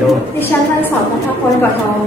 โรจน์ดิฉันนางสาวพัทรพรกอทอง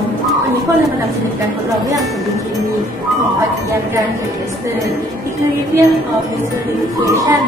วันนี้ก็เลยมานำเสนอการทดลองเรื่องสมดุลเคมีของปฏิกิริยาการเกิดเอสเตอร์ equilibrium of esterification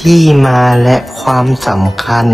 ที่มาและความสำคัญ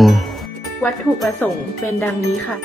วัตถุประสงค์เป็นดังนี้ค่ะ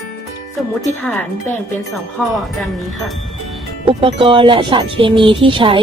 สมมุติฐานแบ่งเป็น 2 ข้อดังนี้ค่ะ อุปกรณ์และสารเคมีที่ใช้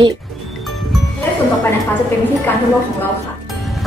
และส่วนต่อไปนะคะจะเป็นวิธีการทดลองของเราค่ะ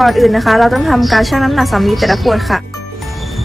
ก่อนอื่นนะคะ เราต้องทำการชั่งน้ำหนักสามีแต่ละขวดค่ะ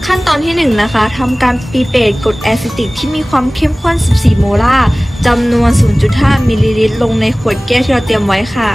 ขั้นตอนที่ 1 นะคะทำการปีเปตกรดแอซิติกที่มีความเข้มข้น 14 โมลาร์จำนวน 0.5 มิลลิลิตรลงในขวดแก้วที่เราเตรียมไว้ค่ะ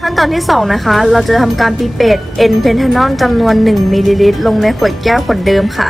ขั้นตอนที่ 2 นะคะ เราจะทำการปีเปตเอนเพนทานอลจำนวน 1 มิลลิลิตรลงในขวดแก้วขวดเดิมค่ะ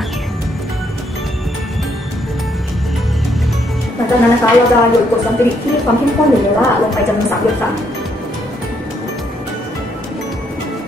หลังจากนั้นนะคะเราจะหยดกรดซัลฟูริกที่มีความเข้มข้นหนึ่งโมลาร์ลงไปจำนวนสามหยดค่ะ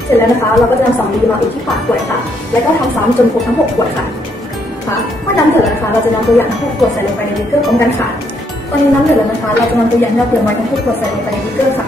เสร็จแล้วนะคะ เราก็จะนำสำลีมาอุดที่ปากขวดค่ะ แล้วก็ทำซ้ำจนครบทั้งหกขวดค่ะค่ะเมื่อน้ำเดือดแล้วนะคะเราจะนำตัวอย่างทั้งหกขวดใส่ลงไปในบีกเกอร์พร้อมกันค่ะตอนนี้น้ำเดือดแล้วนะคะ เราจะนำตัวอย่างที่เราเตรียมไว้ทั้งหกขวดใส่ลงไปในบีกเกอร์ค่ะ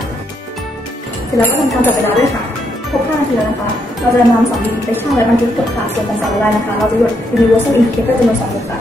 เสร็จแล้วก็ทำการจับเวลาด้วยค่ะครบ5นาทีแล้วนะคะ เราจะนำสำลีไปชั่งและบันทึกผลค่ะ ส่วนของสารละลายนะคะ เราจะหยด universal indicator จำนวน2หยดค่ะ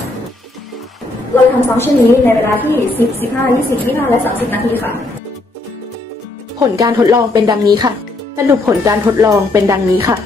เราทำซ้ำเช่นนี้ในเวลาที่ 10 15 20 25และ 30 นาทีค่ะ ผลการทดลองเป็นดังนี้ค่ะ สรุปผลการทดลองเป็นดังนี้ค่ะ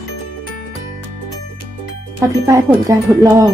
อธิบายผลการทดลอง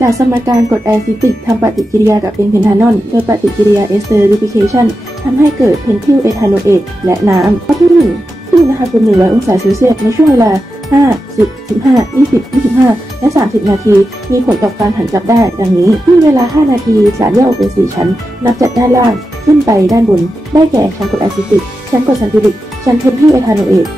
จากสมการกรดแอซิติกทำปฏิกิริยากับเอนเพนทานอลโดยปฏิกิริยาเอสเตอริฟิเคชันทำให้เกิดเพนทิลเอทานอเอทและน้ำข้อที่1ที่งอุณหภูมิ100 องศาเซลเซียสในช่วงเวลา 5 10 15 20 25 และ 30 นาที มีผลต่อการผันกลับได้ ดังนี้ที่เวลา 5 นาที สารแยกออกเป็น 4 ชั้น นับจากด้านล่างขึ้นไปด้านบน ได้แก่ชั้นกรดแอซิติกชั้นกรดซัลฟูริก ชั้นเพนทิลเอทานอเอท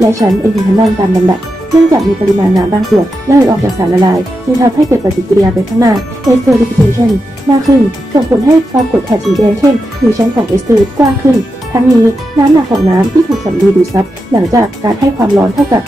และชั้นเอนเพนทานอลตามลำดับเนื่องจากมีปริมาณน้ำบางส่วนระเหยออกจากสารละลายจึงทำให้เกิดปฏิกิริยาไปข้างหน้า esterification มากขึ้นส่งผลให้ปรากฏแถบสีแดงเข้มหรือชั้นของเอสเตอร์กว้างขึ้น ทั้งนี้น้ำหนักของน้ำที่ถูกสำลีดูดซับหลังจากการให้ความร้อนเท่ากับ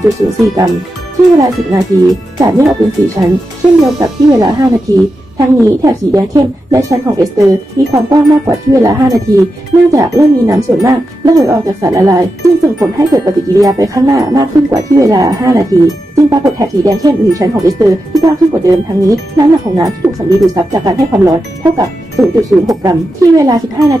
0.04 กรัม ที่เวลา 10 นาทีจะแยกออกเป็น 4 ชั้น เช่นเดียวกับที่เวลา 5 นาที ทั้งนี้แถบสีแดงเข้มและชั้นของเอสเตอร์ มีความกว้างมากกว่าที่เวลา 5 นาที เนื่องจากเริ่มมีน้ำส่วนมากระเหยออกจากสารละลาย ซึ่งส่งผลให้เกิดปฏิกิริยาไปข้างหน้ามากขึ้นกว่าที่เวลา 5 นาที จึงปรากฏแถบสีแดงเข้มหรือชั้นของเอสเตอร์ที่กว้างขึ้นกว่าเดิม ทั้งนี้น้ำหนักของน้ำที่ถูกสำลีดูดซับจากการให้ความร้อนเท่ากับ 0.06 กรัม ที่เวลา 15 นา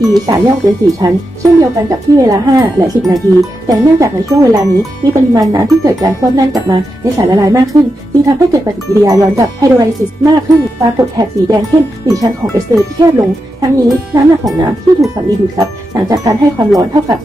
ทีสารแยกเป็น 4 ชั้น เช่นเดียวกันกับที่เวลา 5 และ 10 นาที แต่เนื่องจากในช่วงเวลานี้มีปริมาณน้ำที่เกิดการควบแน่นกลับมาในสารละลายมากขึ้นจึงทำให้เกิดปฏิกิริยาย้อนกลับไฮโดรไลซิสมากขึ้นปรากฏแถบสีแดงเข้มหรือชั้นของเอสเตอร์ที่แคบลง ทั้งนี้น้ำหนักของน้ำที่ถูกสำลีดูดซับหลังจากการให้ความร้อนเท่ากับ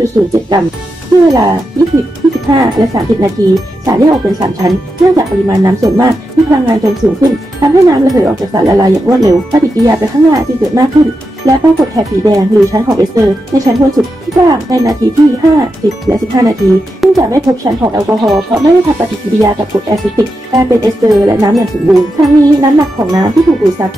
0.07 กรัมที่เวลา 20 25 และ 30 นาที สารแยกออกเป็น 3 ชั้น เนื่องจากปริมาณน้ำส่วนมากมีพลังงานจนสูงขึ้น ทำให้น้ำระเหยออกจากสารละลายอย่างรวดเร็ว ปฏิกิริยาไปข้างหน้าจึงเกิดมากขึ้น และปรากฏแถบสีแดงหรือชั้นของเอสเตอร์ในชั้นบนสุดที่กว้างในนาทีที่ 5 10 และ 15 นาที ซึ่งจะไม่พบชั้นของแอลกอฮอล์เพราะไม่ได้ทำปฏิกิริยากับกรดแอซิติกกลายเป็นเอสเตอร์และน้ำอย่างสมบูรณ์ทั้งนี้น้ำหนักของน้ำที่ถูกดูดซับ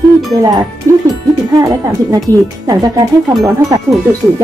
ที่เวลา 20 25 และ 30 นาที หลังจากการให้ความร้อนเท่ากับ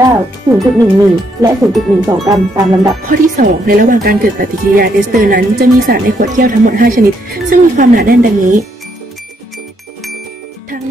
0.09 0.11 และ 0.12 กรัมตามลำดับข้อที่ 2 ในระหว่างการเกิดปฏิกิริยาเอสเตอร์นั้นจะมีสารในขวดแก้วทั้งหมด 5 ชนิด ซึ่งมีความหนาแน่นดังนี้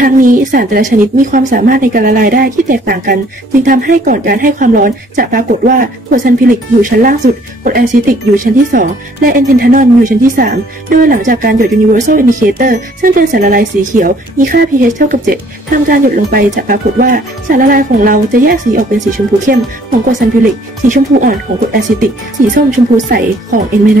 ทั้งนี้สารแต่ละชนิดมีความสามารถในการละลายได้ที่แตกต่างกัน จึงทำให้ก่อนการให้ความร้อน จะปรากฏว่ากรดซัลฟิวริกอยู่ชั้นล่างสุดกรดแอซิติกอยู่ชั้นที่ 2 และเอนเพนทานอลอยู่ชั้นที่ 3 โดยหลังจากการหยด universal indicator ซึ่งเป็นสารละลายสีเขียว มีค่า pH เท่ากับ 7ทำการหยดลงไปจะปรากฏว่าสารละลายของเราจะแยกสีออกเป็นสีชมพูเข้มของกรดซัลฟิวริกสีชมพูอ่อนของกรดแอซิติกสีส้มชมพูใสของเอนเพนท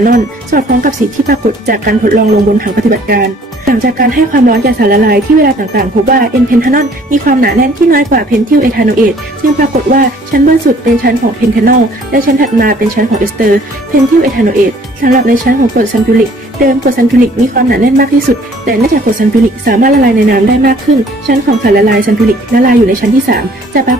านอลสอดคล้องกับสีที่ปรากฏจากการทดลองลงบนผังปฏิบัติการ หลังจากการให้ความร้อนแก่สารละลายที่เวลาต่างๆ พบว่าเอนเพนทานอลมีความหนาแน่นที่น้อยกว่าเพนทิลเอทาโนเอตซึ่งปรากฏว่าชั้นบนสุดเป็นชั้นของเพนทานอลและชั้นถัดมาเป็นชั้นของเอสเตอร์เพนทิลเอทาโนเอตสำหรับในชั้นของกรดซัลฟิวริกเดิมกรดซัลฟิวริกมีความหนาแน่นมากที่สุด แต่เนื่องจากกรดซัลฟิวริกสามารถละลายในน้ำได้มากขึ้น ชั้นของสารละลายซัลฟิวริกละลายอยู่ในชั้นที่ 3 จะปรา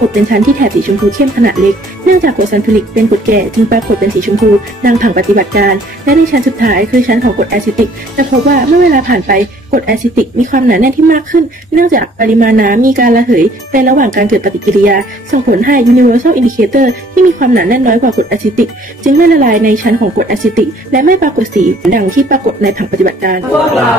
กฏเป็นชั้นที่แถบสีชมพูเข้มขนาดเล็กเนื่องจากกรดซัลฟิวริกเป็นกรดแก่จึงปรากฏเป็นสีชมพูดังผังปฏิบัติการ และในชั้นสุดท้ายคือชั้นของกรดแอซิติกจะพบว่าเมื่อเวลาผ่านไปกรดแอซิติกมีความหนาแน่นที่มากขึ้น เนื่องจากปริมาณน้ำมีการระเหยไประหว่างการเกิดปฏิกิริยา ส่งผลให้ universal indicator ที่มีความหนาแน่นน้อยกว่ากรดแอซิติก จึงไม่ละลายในชั้นของกรดแอซิติก และไม่ปรากฏสีดังที่ปรากฏในผังปฏิบัติการ พวกเรา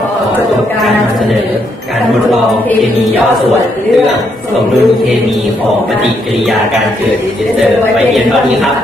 ขอจบการนำเสนอ การทดลองเคมีย่อส่วนเรื่องสมดุลเคมีของปฏิกิริยาการเกิดเอสเตอร์ไว้เพียงเท่านี้ครับ